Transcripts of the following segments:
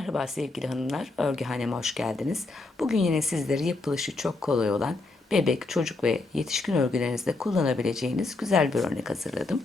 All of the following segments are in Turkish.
Merhaba sevgili hanımlar, Örgühaneme hoş geldiniz. Bugün yine sizlere yapılışı çok kolay olan bebek, çocuk ve yetişkin örgülerinizde kullanabileceğiniz güzel bir örnek hazırladım.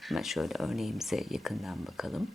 Hemen şöyle örneğimize yakından bakalım.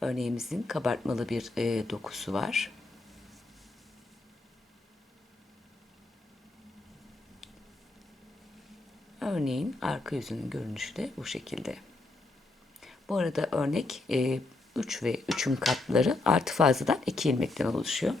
Örneğimizin kabartmalı bir e, dokusu var. Örneğin arka yüzünün görünüşü de bu şekilde. Bu arada örnek e, 3 ve 3'ün katları artı fazladan 2 ilmekten oluşuyor.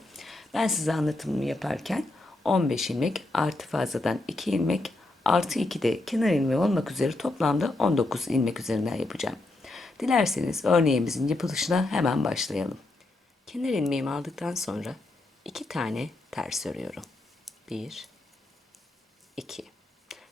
Ben size anlatımımı yaparken 15 ilmek artı fazladan 2 ilmek artı 2 de kenar ilmeği olmak üzere toplamda 19 ilmek üzerinden yapacağım. Dilerseniz örneğimizin yapılışına hemen başlayalım. Kenar ilmeğimi aldıktan sonra 2 tane ters örüyorum. 1 2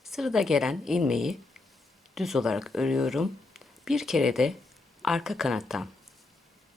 Sırada gelen ilmeği düz olarak örüyorum. Bir kere de arka kanattan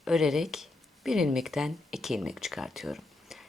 örerek bir ilmekten iki ilmek çıkartıyorum.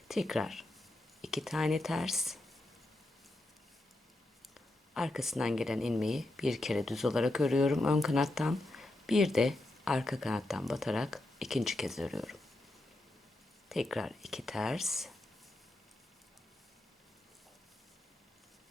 Tekrar iki tane ters arkasından gelen ilmeği bir kere düz olarak örüyorum ön kanattan bir de arka kanattan batarak ikinci kez örüyorum. Tekrar iki ters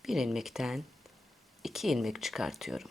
bir ilmekten iki ilmek çıkartıyorum.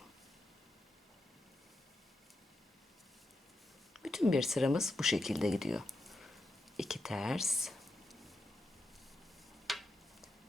Bütün bir sıramız bu şekilde gidiyor. İki ters.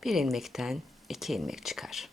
Bir ilmekten iki ilmek çıkar.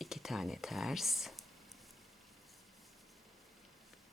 İki tane ters.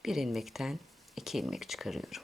Bir ilmekten iki ilmek çıkarıyorum.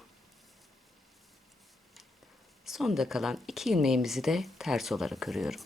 Sonda kalan iki ilmeğimizi de ters olarak örüyorum.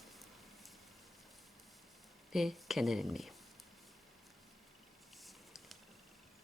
Ve kenar ilmeği.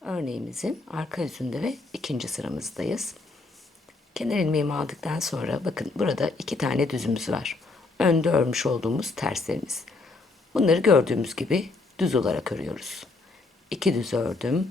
Örneğimizin arka yüzünde ve ikinci sıramızdayız. Kenar ilmeğimi aldıktan sonra bakın burada iki tane düzümüz var. Önde örmüş olduğumuz terslerimiz. Bunları gördüğümüz gibi düz olarak örüyoruz. İki düz ördüm.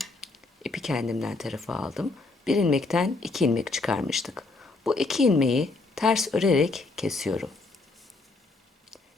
İpi kendimden tarafa aldım. Bir ilmekten iki ilmek çıkarmıştık. Bu iki ilmeği ters örerek kesiyorum.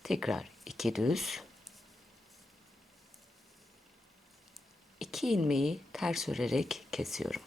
Tekrar iki düz 2 ilmeği ters örerek kesiyorum.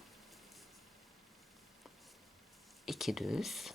2 düz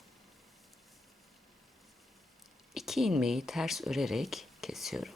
2 ilmeği ters örerek kesiyorum.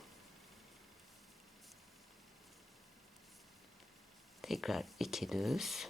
Tekrar 2 düz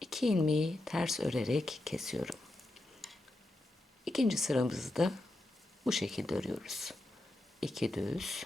2 ilmeği ters örerek kesiyorum. İkinci sıramızı da bu şekilde örüyoruz. 2 düz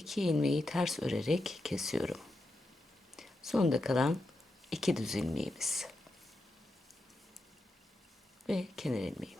2 ilmeği ters örerek kesiyorum. Sonda kalan iki düz ilmeğimiz ve kenar ilmeğim.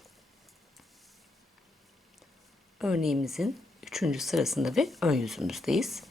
Örneğimizin üçüncü sırasında ve ön yüzümüzdeyiz.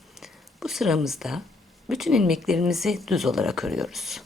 Bu sıramızda bütün ilmeklerimizi düz olarak örüyoruz.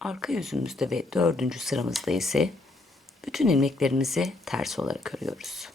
Arka yüzümüzde ve dördüncü sıramızda ise bütün ilmeklerimizi ters olarak örüyoruz.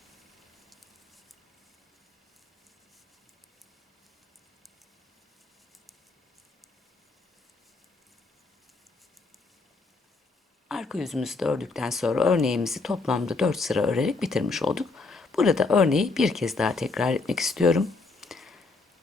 Arka yüzümüzü de ördükten sonra örneğimizi toplamda 4 sıra örerek bitirmiş olduk. Burada örneği bir kez daha tekrar etmek istiyorum.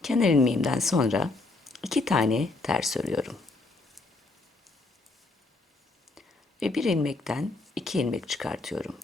Kenar ilmeğimden sonra iki tane ters örüyorum. Ve bir ilmekten iki ilmek çıkartıyorum.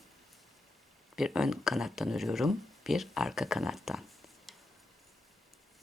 Bir ön kanattan örüyorum, bir arka kanattan.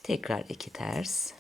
Tekrar iki ters.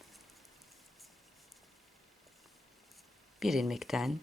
Bir ilmekten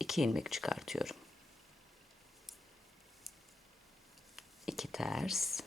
iki ilmek çıkartıyorum. İki ters.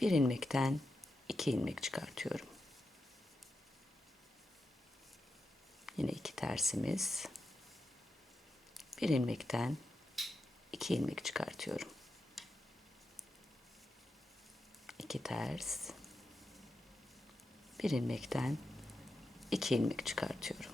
Bir ilmekten iki ilmek çıkartıyorum. Yine iki tersimiz bir ilmekten iki ilmek çıkartıyorum. İki ters bir ilmekten iki ilmek çıkartıyorum.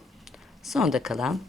Sonda kalan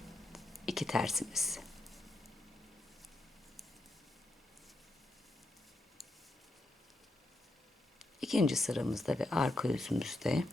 iki tersimiz. İkinci sıramızda ve arka yüzümüzde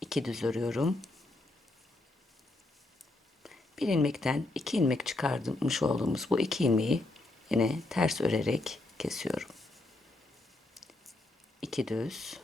iki düz örüyorum Bir ilmekten iki ilmek çıkarmış olduğumuz bu iki ilmeği yine ters örerek kesiyorum. İki düz.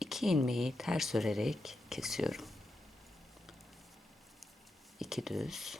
iki ilmeği ters örerek kesiyorum. İki düz.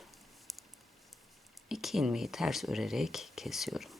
iki ilmeği ters örerek kesiyorum.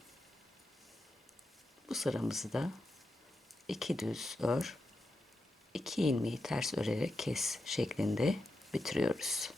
Bu sıramızı da iki düz ör, iki ilmeği ters örerek kes şeklinde bitiriyoruz.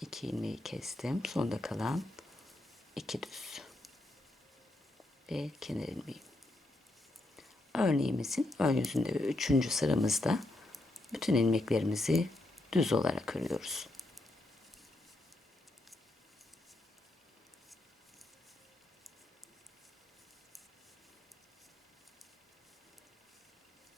İki ilmeği kestim. Sonda kalan iki düz ve kenar ilmeği. Örneğimizin ön yüzünde ve üçüncü sıramızda bütün ilmeklerimizi düz olarak örüyoruz.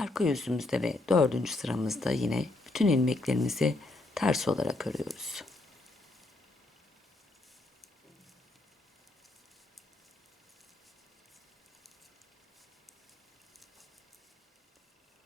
Arka yüzümüzde ve dördüncü sıramızda yine bütün ilmeklerimizi ters olarak örüyoruz.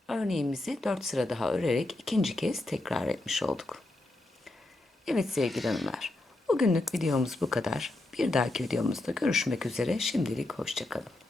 Örneğimizi 4 sıra daha örerek ikinci kez tekrar etmiş olduk. Evet sevgili hanımlar, bugünlük videomuz bu kadar. Bir dahaki videomuzda görüşmek üzere. Şimdilik hoşçakalın.